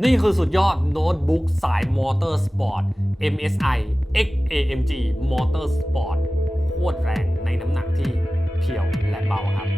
นี่คือสุดยอดโน้ตบุ๊กสายมอเตอร์สปอร์ต MSI XAMG Motor Sport โคตรแรงในน้ำหนักที่เพียวและเบาครับ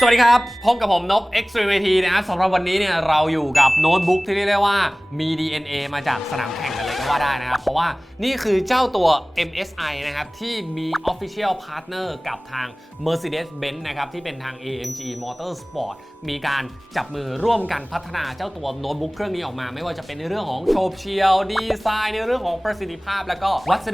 สวัสดีครับ พบกับผมนบ Xtreme IT นะครับสำหรับวันนี้เนี่ยเราอยู่กับโน้ตบุ๊กที่เรียกได้ว่ามี DNA มาจากสนามแข่งกัน ว่าได้นะครับ เพราะว่านี่คือเจ้าตัว MSI นะครับ ที่มี Official Partner กับทาง Mercedes-Benz นะครับ ที่เป็นทาง AMG Motorsport มีการจับมือร่วมกันพัฒนาเจ้าตัวโน้ตบุ๊กเครื่องนี้ออกมา ไม่ว่าจะเป็นในเรื่องของโฉบเฉียวดีไซน์ในเรื่องของประสิทธิภาพ แล้วก็วัส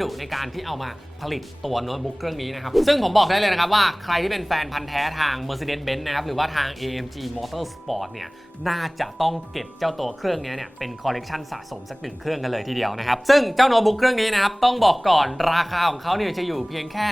ดุในการที่เอามาผลิตตัวโน้ตบุ๊กเครื่องนี้นะครับ ซึ่งผมบอกได้เลยนะครับว่าใครที่เป็นแฟนพันธ์แท้ทาง Mercedes-Benz นะครับ หรือว่าทาง AMG Motorsport เนี่ย น่าจะต้องเก็บเจ้าตัวเครื่องนี้เนี่ย เป็นคอลเลกชันสะสมสักหนึ่งเครื่องกันเลยทีเดียวนะครับ ซึ่งเจ้าโน้ตบุ๊กเครื่องนี้นะครับ ต้องบอกก่อนราคาของเขาเนี่ยจะอยู่เพียงแค่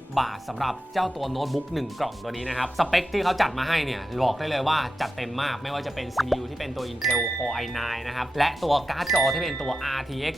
99,990 บาทสำหรับเจ้าตัวโน้ตบุ๊ก1กล่องตัวนี้นะครับสเปคที่เขาจัดมาให้เนี่ยบอกได้เลยว่าจัดเต็มมากไม่ว่าจะเป็น CPU ที่เป็นตัว Intel Core i9 นะครับ และตัวการ์ดจอที่เป็นตัว RTX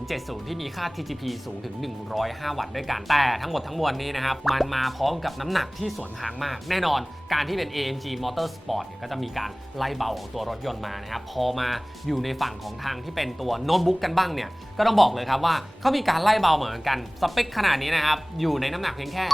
4070 ที่มีค่า TGP สูงถึง 105 วัตต์ด้วยกัน แต่ทั้งหมดทั้งมวลนี้นะครับ มันมาพร้อมกับน้ำหนักที่สวนทางมาก แน่นอนการที่เป็น AMG Motorsport เนี่ยก็จะมีการไล่เบาของตัวรถยนต์มานะครับ พอมาอยู่ในฝั่งของทางที่เป็นตัวโน้ตบุ๊กกันบ้างเนี่ยก็ต้องบอกเลยครับว่าเขามีการไล่เบาเหมือนกันสเปคขนาดนี้นะครับอยู่ในน้ำหนักเพียงแค่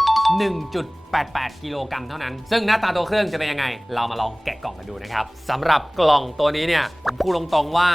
88 กิโลกรัมเท่านั้น ซึ่งหน้าตาตัวเครื่องจะเป็นยังไง เรามาลองแกะกล่องกันดูนะครับสำหรับกล่องตัวนี้เนี่ยผมพูดตรงๆว่า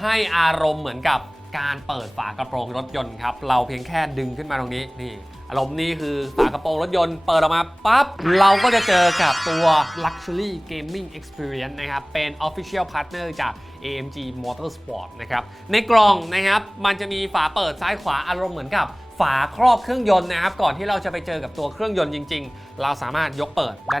ให้อารมณ์เหมือนกับการเปิดฝากระโปรงรถยนต์ครับ เราเพียงแค่ดึงขึ้นมาตรงนี้นี่อารมณ์นี้คือฝากระโปรงรถยนต์เปิดออกมาปั๊บ เราก็จะเจอกับตัว Luxury Gaming Experience นะครับ เป็น Official Partner จาก AMG Motorsport นะครับ ในกล่องนะครับ มันจะมีฝาเปิดซ้ายขวาอารมณ์เหมือนกับ ฝาครอบเครื่องยนต์นะครับ ก่อนที่เราจะไปเจอกับตัวเครื่องยนต์จริง ๆ เราสามารถยกเปิดด้า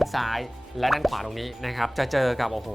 นซ้ายและด้านขวาตรงนี้นะครับ จะเจอกับโอ้โห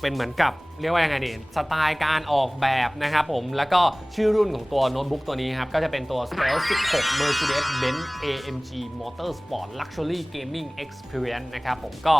เป็นเหมือนกับเรียกว่ายังไงดีสไตล์การออกแบบนะครับผม แล้วก็ชื่อรุ่นของตัวโน้ตบุ๊กตัวนี้ครับ ก็จะเป็นตัว Stealth 16 Mercedes-Benz AMG Motorsport Luxury Gaming Experience นะครับผมก็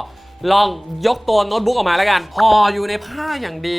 ลองยกตัวโน้ตบุ๊กออกมาแล้วกันพออยู่ในผ้าอย่างดี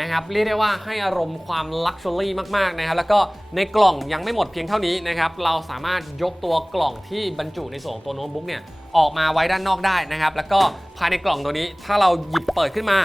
นะครับเรียกได้ว่าให้อารมณ์ความลักชัวรี่มากๆนะครับแล้วก็ในกล่องยังไม่หมดเพียงเท่านี้นะครับเราสามารถยกตัวกล่องที่บรรจุในส่วนของตัวโน้ตบุ๊กเนี่ยออกมาไว้ด้านนอกได้นะครับแล้วก็ภายในกล่องตัวนี้ถ้าเราหยิบเปิดขึ้นมา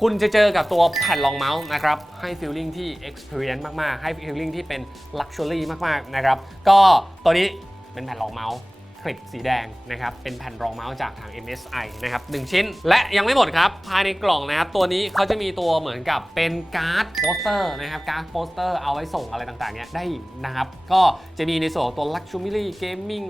คุณจะเจอกับตัวแผ่นรองเมาส์นะครับให้ฟีลลิ่งที่ experience มากๆ ให้ฟีลลิ่งที่เป็น luxury มากๆนะครับก็ตัวนี้เป็นแผ่นรองเมาส์ คลิปสีแดงนะครับเป็นแผ่นรองเมาส์จากทาง MSI นะครับ1ชิ้น และยังไม่หมดครับ ภายในกล่องนะครับตัวนี้เขาจะมีตัวเหมือนกับเป็นการ์ดโปสเตอร์นะครับการ์ดโปสเตอร์เอาไว้ส่งอะไรต่างๆเนี้ยได้อีกนะครับก็จะมีในส่วนตัว Luxury Gaming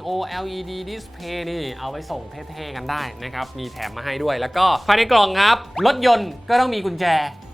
OLED Display นี่เอาไว้ส่งเท่ๆกันได้นะครับมีแถมมาให้ด้วย แล้วก็ภายในกล่องครับรถยนต์ก็ต้องมีกุญแจ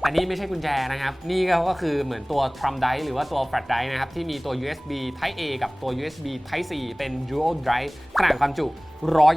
แต่นี่ไม่ใช่กุญแจนะครับ นี่ก็คือเหมือนตัว Trump Drive หรือว่าตัว Flash Drive นะครับ ที่มีตัว USB Type A กับตัว USB Type C เป็น Dual Drive ขนาดความจุ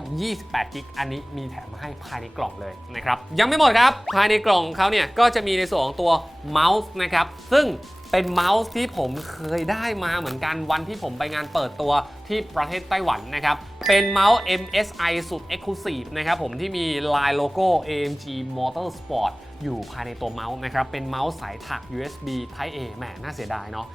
128กิกอันนี้มีแถมมาให้ภายในกล่องเลยนะครับ ยังไม่หมดครับ ภายในกล่องเขาเนี่ย ก็จะมีในส่วนของตัวเมาส์นะครับ ซึ่งเป็นเมาส์ที่ผมเคยได้มาเหมือนกันวันที่ผมไปงานเปิดตัวที่ประเทศไต้หวันนะครับ เป็นเมาส์ MSI สุด Exclusive นะครับผมที่มีลายโลโก้ AMG Motorsport อยู่ภายในตัวเมาส์นะครับ เป็นเมาส์สายถัก USB Type A แหมน่าเสียดายเนาะ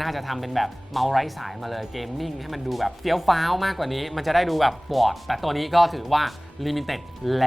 น่าจะทำเป็นแบบเมาส์ไร้สายมาเลยเกมมิ่งให้มันดูแบบเฟี้ยวฟ้าวมากกว่านี้ มันจะได้ดูแบบปอด แต่ตัวนี้ก็ถือว่า Limited แล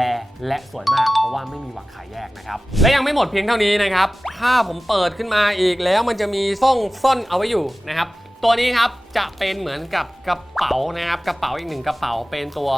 และสวยมาก เพราะว่าไม่มีวางขายแยกนะครับ และยังไม่หมดเพียงเท่านี้นะครับ ถ้าผมเปิดขึ้นมาอีกแล้วมันจะมีซ่องซ่อนเอาไว้อยู่นะครับตัวนี้ครับจะเป็นเหมือนกับกระเป๋านะครับกระเป๋าอีกหนึ่งกระเป๋าเป็นตัว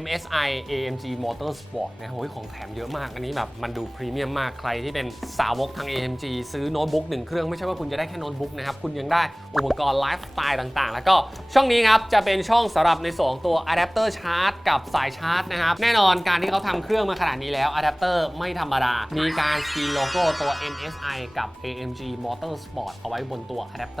MSI AMG Motorsport นะโอ้ยของแถมเยอะมาก อันนี้แบบมันดูพรีเมียมมากใครที่เป็นสาวกทาง AMG ซื้อโน้ตบุ๊กหนึ่งเครื่องไม่ใช่ว่าคุณจะได้แค่โน้ตบุ๊กนะครับ คุณยังได้อุปกรณ์ไลฟ์สไตล์ต่างๆ แล้วก็ช่องนี้ครับ จะเป็นช่องสำหรับในส่วนของตัวอะแดปเตอร์ชาร์จกับสายชาร์จนะครับ แน่นอนการที่เขาทำเครื่องมาขนาดนี้แล้วอะแดปเตอร์ไม่ธรรมดา มีการสีโลโก้ตัว MSI กับ AMG Motorsport เอาไว้บนตัวอะแดปเต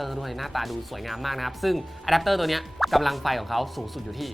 อร์ด้วยหน้าตาดูสวยงามมากนะครับซึ่งอะแดปเตอร์ตัวเนี้ยกำลังไฟของเขาสูงสุดอยู่ที่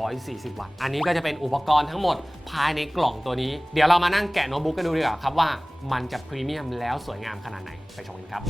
240 วัตต์ อันนี้ก็จะเป็นอุปกรณ์ทั้งหมดภายในกล่องตัวนี้ เดี๋ยวเรามานั่งแกะโน้ตบุ๊กกันดูดีกว่าครับว่ามันจะพรีเมียมแล้วสวยงามขนาดไหน ไปชมกันครับ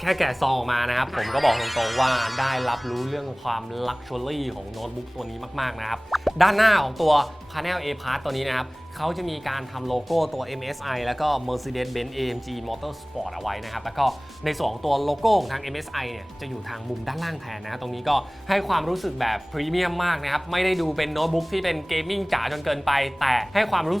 แค่แกะซองออกมานะครับ ผมก็บอกตรงๆว่าได้รับรู้เรื่องความลักชัวรี่ของโน้ตบุ๊กตัวนี้มากๆนะครับ ด้านหน้าของตัว Panel A Part ตัวนี้นะครับ เขาจะมีการทำโลโก้ตัว MSI แล้วก็ Mercedes-Benz AMG Motorsport เอาไว้นะครับ แล้วก็ในส่วนของตัวโลโก้ของทาง MSI เนี่ยจะอยู่ทางมุมด้านล่างแทนนะตรงนี้ก็ให้ความรู้สึกแบบพรีเมียมมากนะครับ ไม่ได้ดูเป็นโน้ตบุ๊กที่เป็นเกมมิ่งจ๋าจนเกินไป แต่ให้ความรู้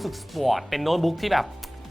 สึกสปอร์ตเป็นโน้ตบุ๊กที่แบบ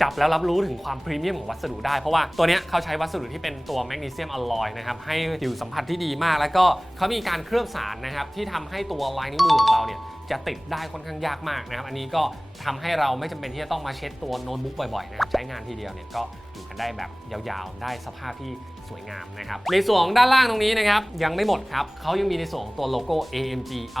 จับแล้วรับรู้ถึงความพรีเมียมของวัสดุได้เพราะว่าตัวเนี้ยเขาใช้วัสดุที่เป็นตัวแมกนีเซียมอลลอยนะครับ ให้ผิวสัมผัสที่ดีมาก แล้วก็เขามีการเคลือบสารนะครับ ที่ทำให้ตัวลายนิ้วมือของเราเนี่ยจะติดได้ค่อนข้างยากมากนะครับ อันนี้ก็ทำให้เราไม่จำเป็นที่จะต้องมาเช็ดตัวโน้ตบุ๊กบ่อยๆนะครับ ใช้งานทีเดียวเนี่ยก็อยู่กันได้แบบยาวๆ ได้สภาพที่ สวยงามนะครับ ในส่วนของด้านล่างตรงนี้นะครับ ยังไม่หมดครับเขายังมีในส่วนของตัวโลโก้ AMG เอ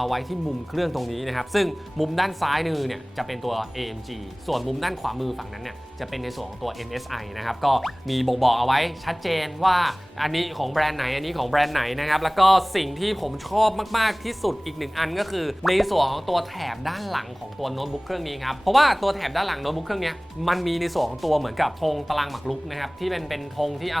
าไว้ที่มุมเครื่องตรงนี้นะครับ ซึ่งมุมด้านซ้ายมือเนี่ยจะเป็นตัว AMG ส่วนมุมด้านขวามือฝั่งนั้นเนี่ยจะเป็นในส่วนของตัว MSI นะครับ ก็มีบ่งบอกเอาไว้ชัดเจนว่าอันนี้ของแบรนด์ไหน อันนี้ของแบรนด์ไหนนะครับ แล้วก็สิ่งที่ผมชอบมาก ๆ ที่สุดอีกหนึ่งอันก็คือ ในส่วนของตัวแถบด้านหลังของตัวโน้ตบุ๊กเครื่องนี้ครับ เพราะว่าตัวแถบด้านหลังโน้ตบุ๊กเครื่องนี้มันมีในส่วนของตัวเหมือนกับธงตารางหมากรุกนะครับที่เป็นเป็นธงที่เอ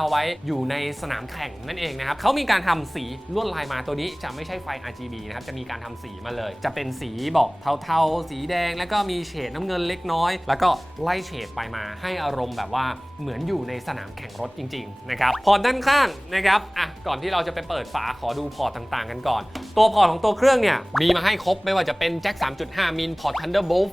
าไว้อยู่ในสนามแข่งนั่นเองนะครับเขามีการทำสีลวดลายมาตัวนี้จะไม่ใช่ไฟ RGB นะครับจะมีการทำสีมาเลย จะเป็นสีบอกเทาๆ สีแดง แล้วก็มีเฉดน้ำเงินเล็กน้อย แล้วก็ไล่เฉดไปมาให้อารมณ์แบบว่าเหมือนอยู่ในสนามแข่งรถจริงๆนะครับพอร์ตด้านข้างนะครับอะก่อนที่เราจะไปเปิดฝาขอดูพอร์ตต่างๆ กันก่อน ตัวพอร์ตของตัวเครื่องเนี่ยมีมาให้ครบไม่ว่าจะเป็นแจ็ค 3.5 มิลพอร์ต Thunderbolt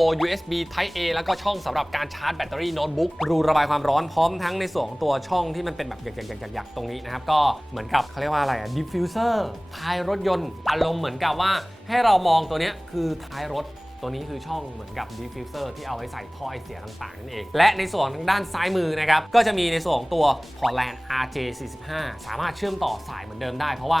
4 USB Type A แล้วก็ช่องสำหรับการชาร์จแบตเตอรี่โน้ตบุ๊กรูระบายความร้อนพร้อมทั้งในส่วนของตัวช่องที่มันเป็นแบบหยักอยากตรงนี้นะครับ ก็เหมือนกับเขาเรียกว่าอะไรอะดิฟฟิวเซอร์ท้ายรถยนต์อารมณ์เหมือนกับว่าให้เรามองตัวเนี้ยคือท้ายรถ ตัวนี้คือช่องเหมือนกับดิฟฟิวเซอร์ที่เอาไว้ใส่ท่อไอเสียต่างๆนั่นเอง และในส่วนทางด้านซ้ายมือนะครับ ก็จะมีในส่วนของตัวพอร์ตแลน RJ45 สามารถเชื่อมต่อสายเหมือนเดิมได้ เพราะว่า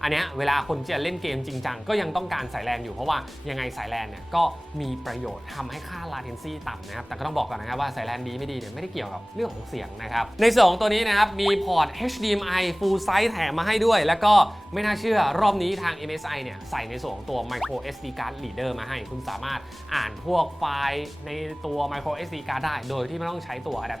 อันเนี้ยเวลาคนจะเล่นเกมจริงจังก็ยังต้องการสายแลนอยู่เพราะว่ายังไงสายแลนเนี่ยก็มีประโยชน์ทำให้ค่า latency ต่ำนะครับแต่ก็ต้องบอกก่อนนะครับว่าสายแลนดีไม่ดีเนี่ยไม่ได้เกี่ยวกับเรื่องของเสียงนะครับในส่วนของตัวนี้นะครับมีพอร์ต HDMI full size แถมมาให้ด้วย แล้วก็ไม่น่าเชื่อรอบนี้ทาง MSI เนี่ยใส่ในส่วนของตัว micro SD card reader มาให้คุณสามารถอ่านพวกไฟล์ในตัว micro SD card ได้ โดยที่ไม่ต้องใช้ตัวอะแดป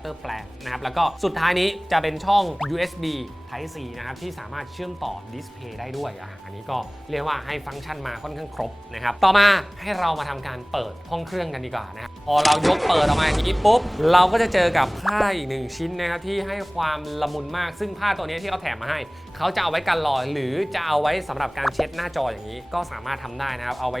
เตอร์แปลงนะครับ แล้วก็สุดท้ายนี้จะเป็นช่อง USB Type C นะครับ ที่สามารถเชื่อมต่อดิสเพย์ได้ด้วยอะอันนี้ก็เรียกว่าให้ฟังก์ชันมาค่อนข้างครบนะครับ ต่อมาให้เรามาทำการเปิดห้องเครื่องกันดีกว่านะครับ พอเรายกเปิดออกมาอย่างนี้ปุ๊บ เราก็จะเจอกับผ้าอีกหนึ่งชิ้นนะครับที่ให้ความละมุนมาก ซึ่งผ้าตัวนี้ที่เขาแถมมาให้ เขาจะเอาไว้กันรอย หรือจะเอาไว้สำหรับการเช็ดหน้าจออย่างนี้ ก็สามารถทำได้นะครับ เอาไว้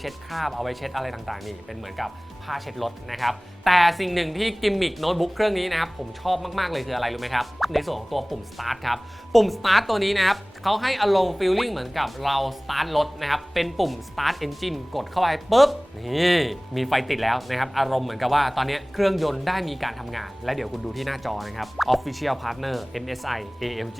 เช็ดคราบ เอาไว้เช็ดอะไรต่างๆนี่ เป็นเหมือนกับผ้าเช็ดรถนะครับ แต่สิ่งหนึ่งที่กิมมิคโน้ตบุ๊กเครื่องนี้นะครับผมชอบมากๆเลยคืออะไรรู้ไหมครับ ในส่วนของตัวปุ่ม start ครับ ปุ่ม start ตัวนี้นะครับ เขาให้อารมณ์ feeling เหมือนกับเรา start รถนะครับ เป็นปุ่ม start engine กดเข้าไปปุ๊บ นี่ มีไฟติดแล้วนะครับ อารมณ์เหมือนกับว่าตอนนี้เครื่องยนต์ได้มีการทำงาน และเดี๋ยวคุณดูที่หน้าจอนะครับ official partner MSI AMG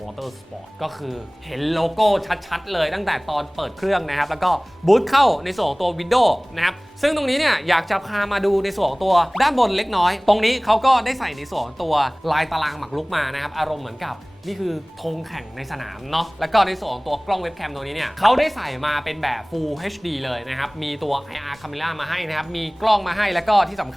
Motorsport ก็คือเห็นโลโก้ชัดๆ เลยตั้งแต่ตอนเปิดเครื่องนะครับ แล้วก็บูตเข้าในส่วนของตัว Windows นะครับ ซึ่งตรงนี้เนี่ยอยากจะพามาดูในส่วนของตัวด้านบนเล็กน้อย ตรงนี้เขาก็ได้ใส่ในส่วนของตัวลายตารางหมากรุกมานะครับ อารมณ์เหมือนกับ นี่คือธงแข่งในสนามเนาะ แล้วก็ในส่วนของตัวกล้องเว็บแคมตัวนี้เนี่ยเขาได้ใส่มาเป็นแบบ Full HD เลยนะครับ มีตัว IR camera มาให้นะครับ มีกล้องมาให้ แล้วก็ที่สำ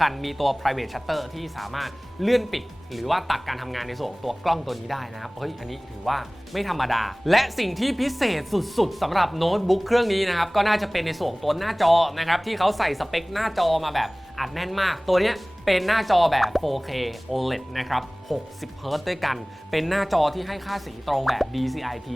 คัญมีตัว private shutter ที่สามารถเลื่อนปิด หรือว่าตัดการทำงานในส่วนของตัวกล้องตัวนี้ได้นะครับ เฮ้ย อันนี้ถือว่าไม่ธรรมดา และสิ่งที่พิเศษสุดๆสำหรับโน้ตบุ๊กเครื่องนี้นะครับ ก็น่าจะเป็นในส่วนของตัวหน้าจอนะครับ ที่เขาใส่สเปคหน้าจอมาแบบ อัดแน่นมาก ตัวนี้เป็นหน้าจอแบบ 4K OLED นะครับ60 Hz ด้วยกัน เป็นหน้าจอที่ให้ค่าสีตรงแบบ DCI-P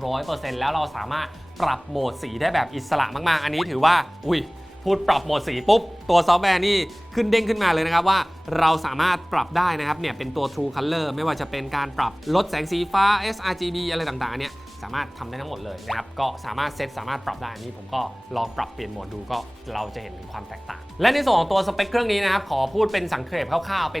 300%แล้วเราสามารถปรับโหมดสีได้แบบอิสระมาก ๆ อันนี้ถือว่า อุ้ยพูดปรับโหมดสีปุ๊บ ตัวซอฟต์แวร์นี่ขึ้นเด้งขึ้นมาเลยนะครับว่าเราสามารถปรับได้นะครับเนี่ยเป็นตัว True Color ไม่ว่าจะเป็นการปรับลดแสงสีฟ้า sRGB อะไรต่างๆเนี่ย สามารถทำได้ทั้งหมดเลยนะครับก็สามารถเซตสามารถปรับได้อันนี้ผมก็ลองปรับเปลี่ยนโหมดดูก็เราจะเห็นถึงความแตกต่าง และในส่วนของตัวสเปคเครื่องนี้นะครับขอพูดเป็นสังเขปคร่าวๆ เป็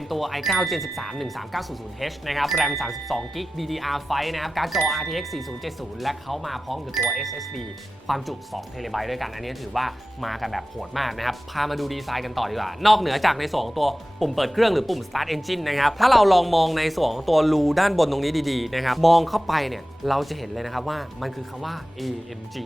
นตัว i9 Gen 13 13900H นะครับแรม32 g b DDR5 นะครับการ์ดจอ RTX 4070 และเขามาพร้อมกับตัว SSD ความจุ2 t b ด้วยกัน อันนี้ถือว่ามากันแบบโหดมากนะครับ พามาดูดีไซน์กันต่อดีกว่า นอกเหนือจากในส่วนของตัวปุ่มเปิดเครื่องหรือปุ่ม start engine นะครับ ถ้าเราลองมองในส่วนของตัวรูด้านบนตรงนี้ดีๆนะครับ มองเข้าไปเนี่ย เราจะเห็นเลยนะครับนะครับว่ามันคือคำว่า AMG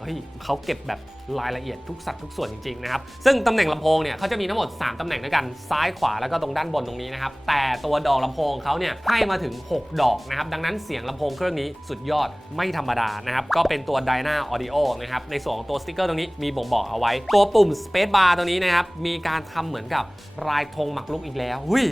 เฮ้ยเขาเก็บแบบรายละเอียดทุกสัดทุกส่วนจริงๆนะครับ ซึ่งตำแหน่งลำโพงเนี่ยเขาจะมีทั้งหมด 3ตำแหน่งด้วยกันซ้ายขวาแล้วก็ตรงด้านบนตรงนี้นะครับ แต่ตัวดอกลำโพงเขาเนี่ยให้มาถึง 6 ดอกนะครับ ดังนั้นเสียงลำโพงเครื่องนี้สุดยอดไม่ธรรมดานะครับ ก็เป็นตัว Dyna Audio นะครับ ในส่วนของตัวสติ๊กเกอร์ตรงนี้มีบ่งบอกเอาไว้ ตัวปุ่ม Space Bar ตัวนี้นะครับมีการทำเหมือนกับลายธงหมักลุกอีกแล้วหุย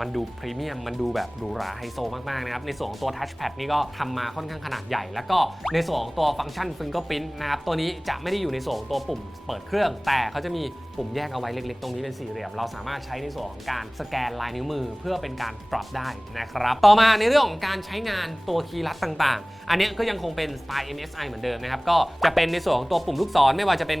มันดูพรีเมียม มันดูแบบหรูหราไฮโซมากๆนะครับ ในส่วนของตัว Touchpad นี่ก็ทำมาค่อนข้างขนาดใหญ่ แล้วก็ในส่วนของตัวฟังก์ชัน Fingerprint นะครับ ตัวนี้จะไม่ได้อยู่ในส่วนของตัวปุ่มเปิดเครื่อง แต่เขาจะมีปุ่มแยกเอาไว้เล็ก ๆ ตรงนี้เป็นสี่เหลี่ยม เราสามารถใช้ในส่วนของการสแกนลายนิ้วมือเพื่อเป็นการปรับได้นะครับ ต่อมาในเรื่องของการใช้งานตัวคีย์ลัดต่างๆ อันนี้ก็ยังคงเป็นสไตล์ MSI เหมือนเดิมนะครับ ก็จะเป็นในส่วนของตัวปุ่มลูกศรไม่ว่าจะเป็น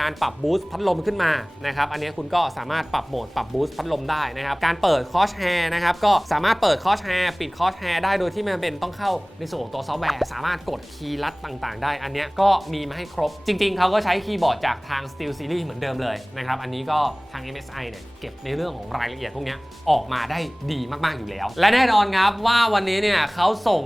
การปรับบูสต์พัดลมขึ้นมานะครับ อันนี้คุณก็สามารถปรับโหมดปรับบูสต์พัดลมได้นะครับ การเปิดคอชแฮร์นะครับ ก็สามารถเปิดคอชแฮร์ปิดคอชแฮร์ได้โดยที่ม่จำเป็นต้องเข้าในส่วนของตัวซอฟต์แวร์ สามารถกดคีย์ลัดต่างๆ ได้ อันเนี้ยก็มีมาให้ครบ จริง ๆ เขาก็ใช้คีย์บอร์ดจากทาง Steel Series เหมือนเดิมเลยนะครับ อันนี้ก็ทาง MSI เนี่ยเก็บในเรื่องของรายละเอียดพวกนี้ออกมาได้ดีมากๆอยู่แล้ว และแน่นอนครับว่าวันนี้เนี่ยเขาส่ง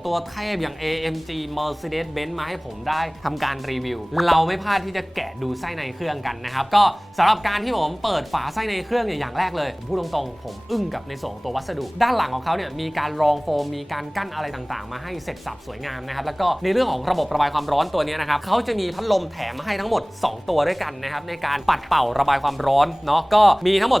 ตัวเทพอย่าง AMG Mercedes-Benz มาให้ผมได้ทำการรีวิว เราไม่พลาดที่จะแกะดูไส้ในเครื่องกันนะครับ ก็สำหรับการที่ผมเปิดฝาไส้ในเครื่องเนี่ยอย่างแรกเลยผมพูดตรงๆ ผมอึ้งกับในส่วนของตัววัสดุด้านหลังของเขาเนี่ยมีการรองโฟมมีการกั้นอะไรต่างๆ มาให้เสร็จสับสวยงามนะครับแล้วก็ในเรื่องของระบบระบายความร้อนตัวนี้นะครับเขาจะมีพัดลมแถมมาให้ทั้งหมด 2 ตัวด้วยกันนะครับในการปัดเป่าระบายความร้อนเนาะก็มีทั้งหมด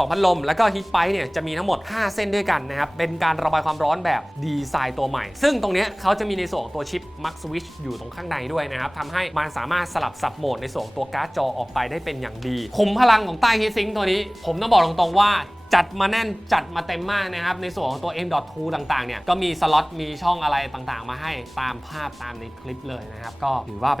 2 พัดลม แล้วก็ฮีทไ i เนี่ยจะมีทั้งหมด 5 เส้นด้วยกันนะครับเป็นการระบายความร้อนแบบดีไซน์ตัวใหม่ ซึ่งตรงนี้เขาจะมีในส่วนของตัวชิป Max Switch อยู่ตรงข้างในด้วยนะครับทำให้มันสามารถสลับสับโหมดในส่วนของตัวการ์ดจอออกไปได้เป็นอย่างดีขุมพลังของใต้ฮีทซิงค์ตัวนี้ ผมต้องบอกตรงๆว่า จัดมาแน่นจัดมาเต็มมากนะครับ ในส่วนของตัว M.2 ต่างๆ เนี่ย ก็มีสล็อตมีช่องอะไรต่างๆ มาให้ตามภาพตามในคลิปเลยนะครับ ก็ถือว่าเ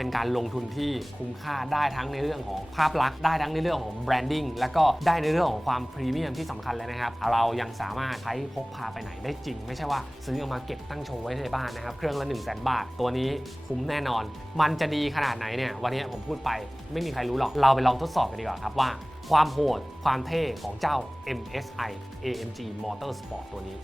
ป็นการลงทุนที่คุ้มค่าได้ทั้งในเรื่องของภาพลักษณ์ได้ทั้งในเรื่องของแบรนดิ้งแล้วก็ได้ในเรื่องของความพรีเมียมที่สำคัญเลยนะครับ เรายังสามารถใช้พกพาไปไหนได้จริง ไม่ใช่ว่าซื้อเอามาเก็บตั้งโชว์ไว้ในบ้านนะครับ เครื่องละ 1 0 0 0 0แบาท ตัวนี้คุ้มแน่นอน มันจะดีขนาดไหนเนี่ยวันนี้ผมพูดไปไม่มีใครรู้หรอกเราไปลองทดสอบกันดีกว่าครับว่า ความโหด ความเท่ของเจ้า MSI AMG Motorsport ตัวนี้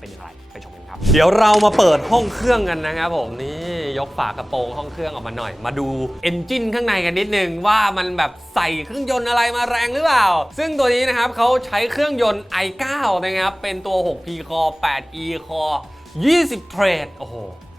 เป็นอย่างไรไปชมกันครับ เดี๋ยวเรามาเปิดห้องเครื่องกันนะครับผมนี่ยกฝากระโปรงห้องเครื่องออกมาหน่อย มาดูเอนจินข้างในกันนิดนึงว่ามันแบบใส่เครื่องยนต์อะไรมาแรงหรือเปล่า ซึ่งตัวนี้นะครับเขาใช้เครื่องยนต์ i9 นะครับเป็นตัว 6P Core 8E Core 20 เทรดโอ้โห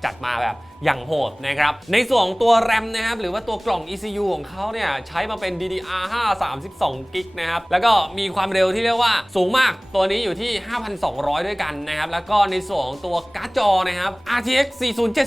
จัดมาแบบอย่างโหดนะครับ ในส่วนของตัว RAM นะครับ หรือว่าตัวกล่อง ECU ของเขาเนี่ย ใช้มาเป็น DDR5 32กิกนะครับ แล้วก็มีความเร็วที่เรียกว่าสูงมาก ตัวนี้อยู่ที่ 5,200 ด้วยกันนะครับ แล้วก็ในส่วนของตัวการ์ดจอนะครับ RTX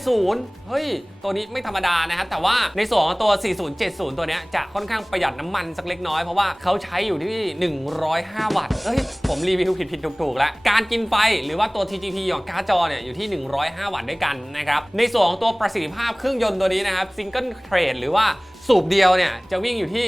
4070 เฮ้ย ตัวนี้ไม่ธรรมดานะครับ แต่ว่าในส่วนของตัว 4070 ตัวเนี้ยจะค่อนข้างประหยัดน้ำมันสักเล็กน้อย เพราะว่าเขาใช้อยู่ที่ 105 วัตต์เฮ้ย ผมรีวิวผิดๆถูกๆแล้ว การกินไฟหรือว่าตัว TGP ของการ์ดจอเนี่ยอยู่ที่ 105 วัตต์ด้วยกันนะครับ ในส่วนของตัวประสิทธิภาพเครื่องยนต์ตัวนี้นะครับซิงเกิลเทรดหรือว่าสูบเดียวเนี่ยจะวิ่งอยู่ที่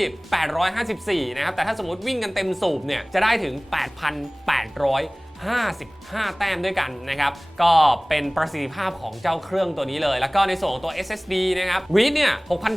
854 นะครับ แต่ถ้าสมมติวิ่งกันเต็มสูบเนี่ยจะได้ถึง 8,800 55 แต้มด้วยกันนะครับก็เป็นประสิทธิภาพของเจ้าเครื่องตัวนี้เลย แล้วก็ในส่วนของตัว SSD นะครับวีดเนี่ย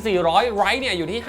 6,400ไรเนี่ยอยู่ที่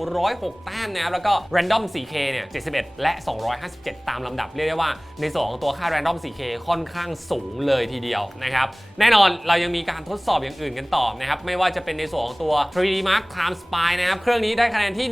5,106 แต้มนะครับแล้วก็ Random 4K เนี่ย 71 และ 257 ตามลำดับเรียกได้ว่า ในส่วนของตัวค่า Random 4K ค่อนข้างสูงเลยทีเดียวนะครับแน่นอนเรายังมีการทดสอบอย่างอื่นกันต่อนะครับไม่ว่าจะเป็นในส่วนของตัว 3D Mark Time Spy นะครับเครื่องนี้ได้คะแนนที่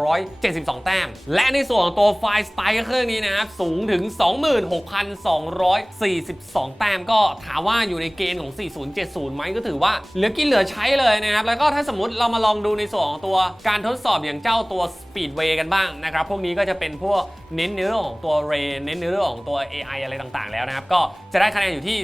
12,172 แต้ม และในส่วนของตัวไฟล์สไตล์เครื่องนี้นะครับสูงถึง26,242 แต้มก็ถามว่าอยู่ในเกณฑ์ของ 4070 ไหมก็ถือว่าเหลือกินเหลือใช้เลยนะครับ แล้วก็ถ้าสมมติเรามาลองดูในส่วนของตัวการทดสอบอย่างเจ้าตัว Speedway กันบ้างนะครับ พวกนี้ก็จะเป็นพวกเน้นในเรื่องของตัว Ray เน้นในเรื่องของตัว AI อะไรต่างๆ แล้วนะครับ ก็จะได้คะแนนอยู่ที่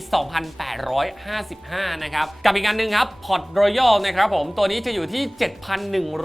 2,855 นะครับ กับอีกอันหนึ่งครับ Pod Royal นะครับผมตัวนี้จะอยู่ที่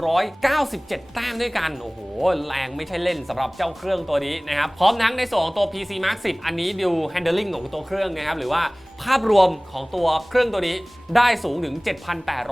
7,197 แต้มด้วยกัน โอ้โห แรงไม่ใช่เล่นสำหรับเจ้าเครื่องตัวนี้นะครับพร้อมทั้งในส่วนของตัว PC C Mark 10 อันนี้ดู handling ของตัวเครื่องนะครับ หรือว่า ภาพรวมของตัวเครื่องตัวนี้ได้สูงถึง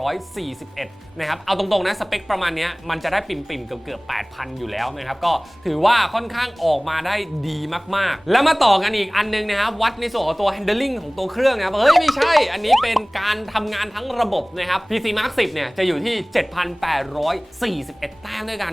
7,841 นะครับ เอาตรงๆนะ สเปคประมาณนี้มันจะได้ปิ่มๆ เกือบๆ8,000 อยู่แล้วนะครับ ก็ถือว่าค่อนข้างออกมาได้ดีมากๆ แล้วมาต่อกันอีกอันนึงนะครับ วัดในส่วนของตัว handling ของตัวเครื่องนะครับ เฮ้ย ไม่ใช่ อันนี้เป็นการทำงานทั้งระบบนะครับ PC Mark 10 เนี่ย จะอยู่ที่ 7,841 แต้มด้วยกัน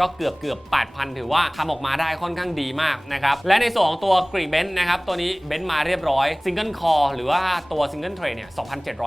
ก็เกือบเกือบ8,000 ถือว่าทำออกมาได้ค่อนข้างดีมากนะครับ และในส่วนของตัวกรีเบนนะครับ ตัวนี้เบนมาเรียบร้อย Single Core หรือว่าตัว Single Tray เนี่ย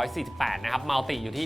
2,748 นะครับมัลติอยู่ที่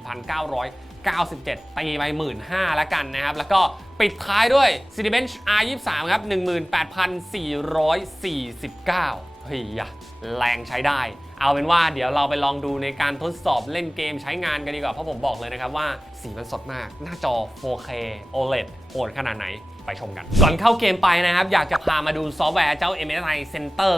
14,997 ตีไป 15,000แล้วกันนะครับ แล้วก็ปิดท้ายด้วย Cinebench R23 ครับ 18,449 เฮ้ยยะแรงใช้ได้ เอาเป็นว่าเดี๋ยวเราไปลองดูในการทดสอบเล่นเกมใช้งานกันดีกว่า เพราะผมบอกเลยนะครับว่าสีมันสดมาก หน้าจอ 4K OLED โหดขนาดไหน ไปชมกัน ก่อนเข้าเกมไปนะครับ อยากจะพามาดูซอฟต์แวร์เจ้า MSI Center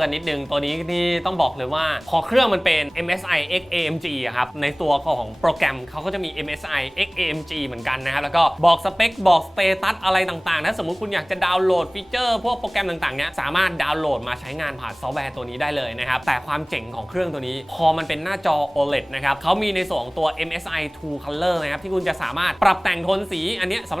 กันนิดนึง ตัวนี้ที่ต้องบอกเลยว่า พอเครื่องมันเป็น MSI XAMG ครับ ในตัวของโปรแกรมเขาก็จะมี MSI XAMG เหมือนกันนะครับ แล้วก็บอกสเปค บอกสเตตัสอะไรต่างๆถ้าสมมุติคุณอยากจะดาวน์โหลดฟีเจอร์ พวกโปรแกรมต่างๆเนี้ยสามารถดาวน์โหลดมาใช้งานผ่านซอฟต์แวร์ตัวนี้ได้เลยนะครับแต่ความเจ๋งของเครื่องตัวนี้ พอมันเป็นหน้าจอ OLED นะครับเขามีในส่วนของตัว MSI True Color นะครับที่คุณจะสามารถปรับแต่งโทนสี อันนี้สำ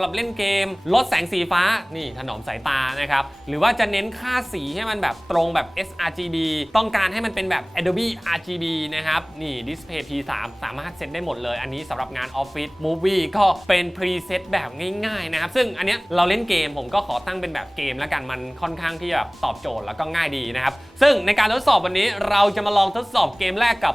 หรับเล่นเกม ลดแสงสีฟ้านี่ถนอมสายตานะครับ หรือว่าจะเน้นค่าสีให้มันแบบตรงแบบ sRGB ต้องการให้มันเป็นแบบ Adobe RGB นะครับ นี่ Display P3 สามารถเซตได้หมดเลย อันนี้สำหรับงานออฟฟิศ Movie ก็เป็นพรีเซตแบบง่ายๆนะครับ ซึ่งอันเนี้ยเราเล่นเกมผมก็ขอตั้งเป็นแบบเกมแล้วกันมันค่อนข้างที่จะตอบโจทย์แล้วก็ง่ายดีนะครับ ซึ่งในการทดสอบวันนี้เราจะมาลองทดสอบเกมแรกกับ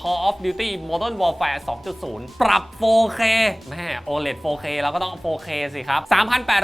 Call of Duty Modern Warfare 2.0 ปรับ 4K แม่ OLED 4K เราก็ต้อง 4K สิครับ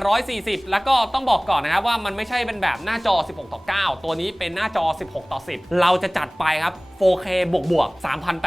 3,840แล้วก็ต้องบอกก่อนนะครับว่ามันไม่ใช่เป็นแบบหน้าจอ 16 ต่อ 9 ตัวนี้เป็นหน้าจอ 16 ต่อ 10 เราจะจัดไปครับ 4K บวกบวก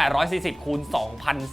3,840คูณ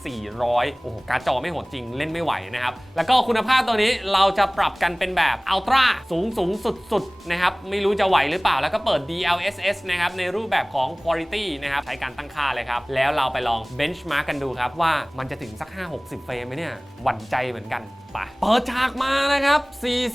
2,400 โอ้โห การ์ดจอไม่โหดจริงเล่นไม่ไหวนะครับ แล้วก็คุณภาพตัวนี้เราจะปรับกันเป็นแบบ Ultra สูงสูงสุดสุดนะครับ ไม่รู้จะไหวหรือเปล่า แล้วก็เปิด DLSS นะครับ ในรูปแบบของ Quality นะครับ ใช้การตั้งค่าเลยครับ แล้วเราไปลอง Benchmark กันดูครับ ว่ามันจะถึงสัก 5-60 เฟรมไหมเนี่ยหวั่นใจเหมือนกันไปเปิดฉากมานะครับ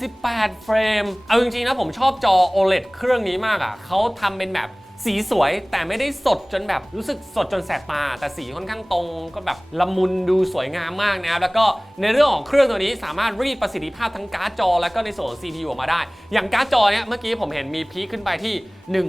48 เฟรม เอาจริงๆนะผมชอบจอ OLED เครื่องนี้มากอะเขาทำเป็นแบบ สีสวยแต่ไม่ได้สดจนแบบรู้สึกสดจนแสบตาแต่สีค่อนข้างตรงก็แบบละมุนดูสวยงามมากนะครับแล้วก็ในเรื่องของเครื่องตัวนี้สามารถรีดประสิทธิภาพทั้งการ์ดจอ แล้วก็ในส่วนของ CPU ออกมาได้ อย่างการ์ดจอเนี้ยเมื่อกี้ผมเห็นมีพีคขึ้นไปที่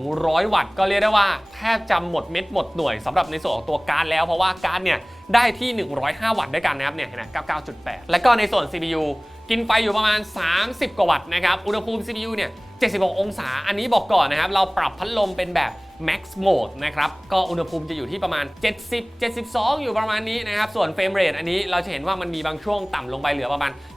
100 วัตต์ ก็เรียกได้ว่าแทบจะหมดเม็ดหมดหน่วยสำหรับในส่วนของตัวการ์ดแล้วเพราะว่าการ์ดเนี่ยได้ที่ 105 วัตต์ด้วยกันนะครับเนี่ยเห็นไหม99.8 แล้วก็ในส่วน CPU กินไฟอยู่ประมาณ 30 กว่าวัตต์นะครับอุณหภูมิ CPU เนี่ย 76 องศา อันนี้บอกก่อนนะครับ เราปรับพัดลมเป็นแบบ Max Mode นะครับ ก็อุณหภูมิจะอยู่ที่ประมาณ 70 72 อยู่ประมาณนี้นะครับ ส่วนเฟรมเรทอันนี้เราจะเห็นว่ามันมีบางช่วงต่ำลงไปเหลือประมาณ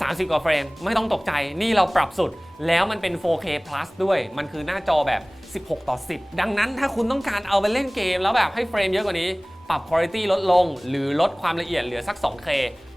30 กว่าเฟรม ไม่ต้องตกใจ นี่เราปรับสุด แล้วมันเป็น 4K plus ด้วย มันคือหน้าจอแบบ 16 ต่อ 10 ดังนั้นถ้าคุณต้องการเอาไปเล่นเกมแล้วแบบให้เฟรมเยอะกว่านี้ ปรับ quality ลดลง หรือลดความละเอียดเหลือสัก 2K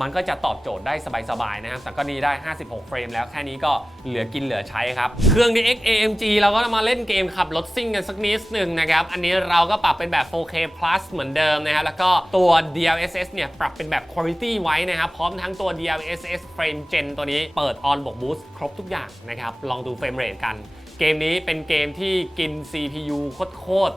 มันก็จะตอบโจทย์ได้สบายๆนะครับแต่ก็นี่ได้ 56 เฟรมแล้วแค่นี้ก็เหลือกินเหลือใช้ครับ เครื่อง DX AMG เราก็มาเล่นเกมขับรถซิ่งกันสักนิดหนึ่งนะครับ อันนี้เราก็ปรับเป็นแบบ 4K plus เหมือนเดิมนะครับ แล้วก็ตัว DLSS เนี่ย ปรับเป็นแบบ quality ไว้นะครับ พร้อมทั้งตัว DLSS frame gen ตัวนี้เปิด on บวก boost ครบทุกอย่างนะครับ ลองดูเฟรมเรทกัน เกมนี้เป็นเกมที่กิน CPU โคตร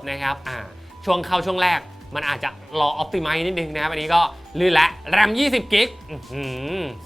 ๆนะครับ อ่า ช่วงเข้าช่วงแรก มันอาจจะรออ p ติ i z e นิดนึงนะครับอันนี้ก็ลื่นและแรม 20 กิก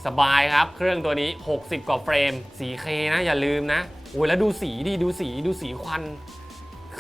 สบายครับ เครื่องตัวนี้ 60 กว่าเฟรม 4K นะอย่าลืมนะโอ้ยแล้วดูสีดิดูสีดูสีควัน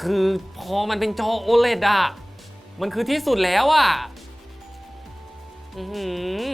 คือพอมันเป็นจอ OLED อะมันคือที่สุดแล้วอะอื้อหือ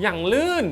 อย่างลื่น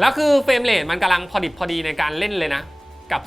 แล้วคือเฟรมเรทมันกำลังพอดิบพอดีในการเล่นเลยนะ กับ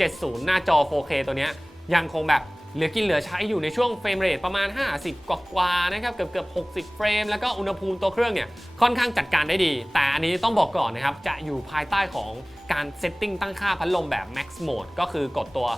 4070 หน้าจอ 4K ตัวเนี้ยยังคงแบบ เหลือกินเหลือใช้อยู่ในช่วงเฟรมเรทประมาณ 50 กว่าๆนะครับเกือบเกือบ60 เฟรม แล้วก็อุณหภูมิตัวเครื่องเนี่ยค่อนข้างจัดการได้ดี แต่อันนี้ต้องบอกก่อนนะครับ จะอยู่ภายใต้ของการเซตติ้งตั้งค่าพัดลมแบบ Max Mode ก็คือกดตัว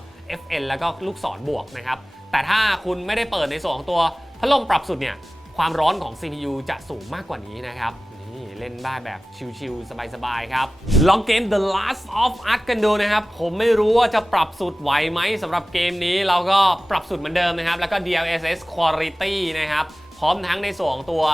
FN แล้วก็ลูกศรบวกนะครับ แต่ถ้าคุณไม่ได้เปิดในส่วนของตัวพัดลมปรับสุดเนี่ยความร้อนของ CPU จะสูงมากกว่านี้นะครับ นี่เล่นได้แบบชิลๆ สบายๆ ครับ ลองเกม The Last of Us กันดูนะครับ ผมไม่รู้ว่าจะปรับสุดไหวไหมสำหรับเกมนี้เราก็ปรับสุดเหมือนเดิมนะครับ แล้วก็ DLSS Quality นะครับ พร้อมทั้งในส่วนของตัว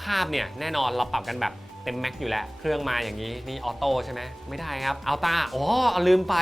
ภาพเนี่ยแน่นอนเราปรับกันแบบเต็มแม็กอยู่แล้ว เครื่องมาอย่างนี้นี่ออโต้ใช่ไหมไม่ได้ครับอัลต้าอ๋อลืมไป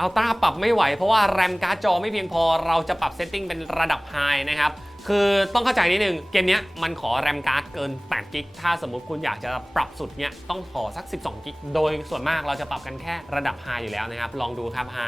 อัลต้าปรับไม่ไหวเพราะว่าแรมการ์ดจอไม่เพียงพอเราจะปรับเซตติ้งเป็นระดับไฮนะครับ คือต้องเข้าใจนิดนึง เกมนี้มันขอแรมการ์ดเกิน 8 กิก ถ้าสมมุติคุณอยากจะปรับสุดเนี้ยต้องขอสัก 12 กิก โดยส่วนมากเราจะปรับกันแค่ระดับไฮอยู่แล้วนะครับ ลองดูครับไฮ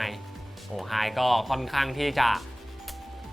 โอ้ไฮก็ค่อนข้างที่จะ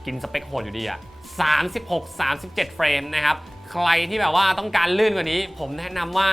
กินสเปคโหดอยู่ดีอะ36 37 เฟรมนะครับ ใครที่แบบว่าต้องการลื่นกว่านี้ ผมแนะนำว่า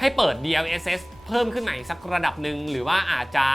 ให้เปิด DLSS เพิ่มขึ้นมาอีกสักระดับหนึ่งหรือว่าอาจจะ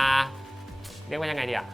เรียกว่ายังไงดีอะ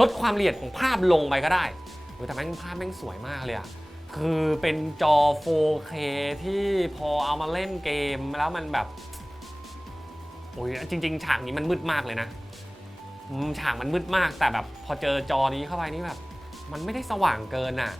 ลดความละเอียดของภาพลงไปก็ได้ แต่แม่งภาพแม่งสวยมากเลยอะคือเป็นจอ 4K ที่พอเอามาเล่นเกมแล้วมันแบบ โอ้ยจริง ๆ ฉากนี้มันมืดมากเลยนะฉากมันมืดมากแต่แบบ พอเจอจอนี้เข้าไปนี่แบบ มันไม่ได้สว่างเกินอะ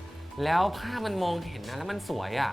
แล้วภาพมันมองเห็นนะแล้วมันสวยอะ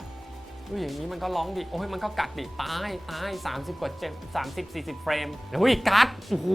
อุ้ยอย่างนี้มันก็ร้องดิ โอ้ยมันก็กัดดิ ตาย ตาย 30 กว่าเจ็ด30 40 เฟรมอุ้ยกัด โอ้โห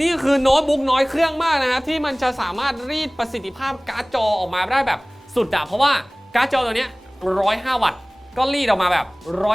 นี่คือโน้ตบุ๊กน้อยเครื่องมากนะครับ ที่มันจะสามารถรีดประสิทธิภาพการ์ดจอออกมาได้แบบสุดอะเพราะว่าการ์ดจอตัวนี้105 วัตต์ ก็รีดออกมาแบบ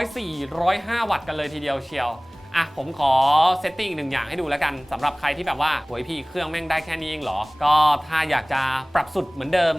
104 105 วัตต์กันเลยทีเดียวเชียวอะผมขอเซตติ้งหนึ่งอย่างให้ดูแล้วกันสำหรับใครที่แบบว่าโหยพี่เครื่องแม่งได้แค่นี้เองเหรอ ก็ถ้าอยากจะปรับสุดเหมือนเดิม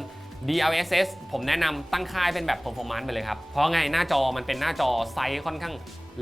DLSS ผมแนะนำตั้งค่ายเป็นแบบ performance ไปเลยครับ เพราะไงหน้าจอมันเป็นหน้าจอไซส์ค่อนข้าง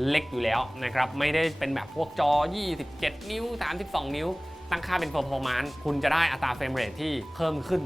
เล็กอยู่แล้วนะครับ ไม่ได้เป็นแบบพวกจอ 27 นิ้ว 32 นิ้ว ตั้งค่าเป็น performance คุณจะได้อัตราเฟรมเรทที่เพิ่มขึ้น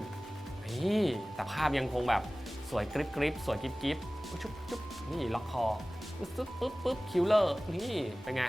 นี่แต่ภาพยังคงแบบสวยกริบกริบสวยกริบกริบชุบชุบนี่ล็อกคอปึ๊บปึ๊บปึ๊บคิวเลอร์นี่เป็นไง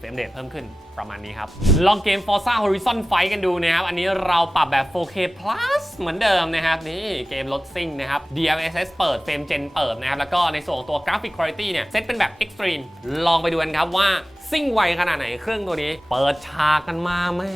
เฟรมเรทเพิ่มขึ้นประมาณนี้ครับ ลองเกม Forza Horizon Fight กันดูนะครับ อันนี้เราปรับแบบ 4K Plus เหมือนเดิมนะครับ นี่เกมรถซิ่งนะครับ DLSS เปิดเฟรมเจนเปิดนะครับ แล้วก็ในส่วนของตัว Graphic Quality เนี่ย เซตเป็นแบบ Extreme ลองไปดูกันครับว่าซิ่งไวขนาดไหนเครื่องตัวนี้ เปิดฉากกันมาแม่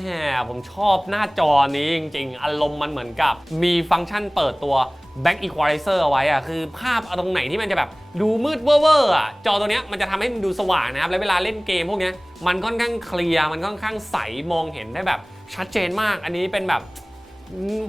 ผมชอบหน้าจอนี้จริง ๆ อารมณ์มันเหมือนกับ มีฟังก์ชันเปิดตัว Back Equalizer เอาไว้อะคือภาพตรงไหนที่มันจะแบบดูมืดเว่อร์อะจอตัวเนี้ยมันจะทำให้มันดูสว่างนะครับ แล้วเวลาเล่นเกมพวกเนี้ยมันค่อนข้างเคลียร์มันค่อนข้างใสมองเห็นได้แบบชัดเจนมาก อันนี้เป็นแบบ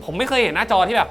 ผมไม่เคยเห็นหน้าจอที่แบบ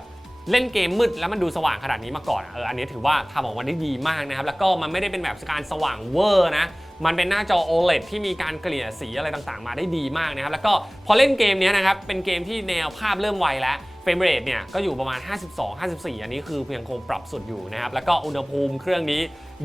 เล่นเกมมืดแล้วมันดูสว่างขนาดนี้มาก่อนอะเอออันนี้ถือว่าทำออกมาได้ดีมากนะครับ แล้วก็มันไม่ได้เป็นแบบการสว่างเวอร์นะมันเป็นหน้าจอ OLED ที่มีการเกลี่ยสีอะไรต่างๆ มาได้ดีมากนะครับ แล้วก็พอเล่นเกมเนี้ยนะครับ เป็นเกมที่แนวภาพเริ่มไวแล้ว เฟรมเรทเนี่ยก็อยู่ประมาณ 52 54 อันนี้คือยังคงปรับสุดอยู่นะครับ แล้วก็อุณหภูมิเครื่องนี้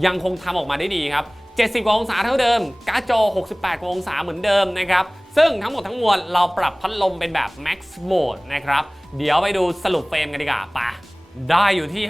ยังคงทำออกมาได้ดีครับ 70 กว่าองศาเท่าเดิม การ์ดจอ 68 กว่าองศาเหมือนเดิมนะครับ ซึ่งทั้งหมดทั้งมวลเราปรับพัดลมเป็นแบบ Max Mode นะครับ เดี๋ยวไปดูสรุปเฟรมกันดีกว่าปะได้อยู่ที่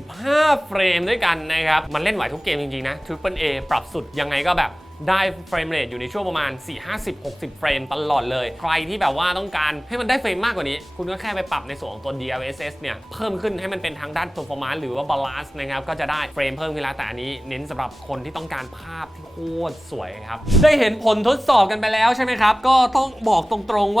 55 เฟรมด้วยกันนะครับ มันเล่นไหวทุกเกมจริงๆนะ Triple A ปรับสุดยังไงก็แบบ ได้เฟรมเรทอยู่ในช่วงประมาณ 4 50 60 เฟรมตลอดเลย ใครที่แบบว่าต้องการให้มันได้เฟรมมากกว่านี้ คุณก็แค่ไปปรับในส่วนของตัว DLSS เนี่ย เพิ่มขึ้นให้มันเป็นทางด้าน performance หรือว่า balance นะครับ ก็จะได้เฟรมเพิ่มขึ้นแล้ว แต่อันนี้เน้นสำหรับคนที่ต้องการภาพที่โคตรสวยครับ ได้เห็นผลทดสอบกันไปแล้วใช่ไหมครับ ก็ต้องบอกตรงๆ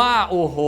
ว่า โอ้โห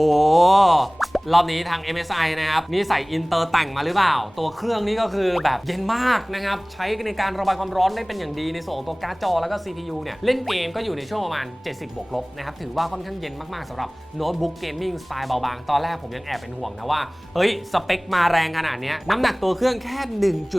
รอบนี้ทาง MSI นะครับ นี่ใส่อินเตอร์แต่งมาหรือเปล่า ตัวเครื่องนี้ก็คือแบบเย็นมากนะครับ ใช้ในการระบายความร้อนได้เป็นอย่างดีในส่วนของตัวการ์ดจอแล้วก็ CPU เนี่ยเล่นเกมก็อยู่ในช่วงประมาณ 70 บวกลบนะครับถือว่าค่อนข้างเย็นมากๆสำหรับโน้ตบุ๊กเกมมิ่งสไตล์เบาบาง ตอนแรกผมยังแอบเป็นห่วงนะว่า เฮ้ย สเปคมาแรงขนาดนี้น้ำหนักตัวเครื่องแค่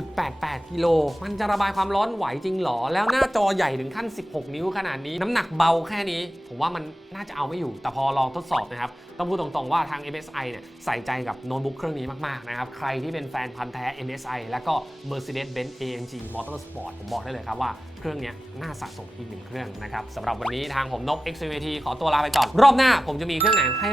1.88 กิโลมันจะระบายความร้อนไหวจริงหรอ แล้วหน้าจอใหญ่ถึงขั้น 16 นิ้วขนาดนี้ น้ำหนักเบาแค่นี้ ผมว่ามันน่าจะเอาไม่อยู่แต่พอลองทดสอบนะครับ ต้องพูดตรงๆว่าทาง MSI เนี่ยใส่ใจกับโน้ตบุ๊กเครื่องนี้มากๆนะครับ ใครที่เป็นแฟนพันธ์แท้ MSI แล้วก็ Mercedes-Benz AMG Motorsport ผมบอกได้เลยครับว่าเครื่องนี้น่าสะสมอีกหนึ่งเครื่องนะครับสำหรับวันนี้ทางผมนก XVT ขอตัวลาไปก่อน รอบหน้าผมจะมีเครื่องไหนให้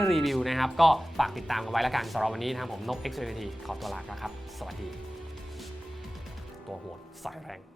รีวิวนะครับ ก็ฝากติดตามกันไว้แล้วกันสำหรับวันนี้ทางผมนก XVT ขอตัวลาครับ สวัสดี ตัวโหดสายแรง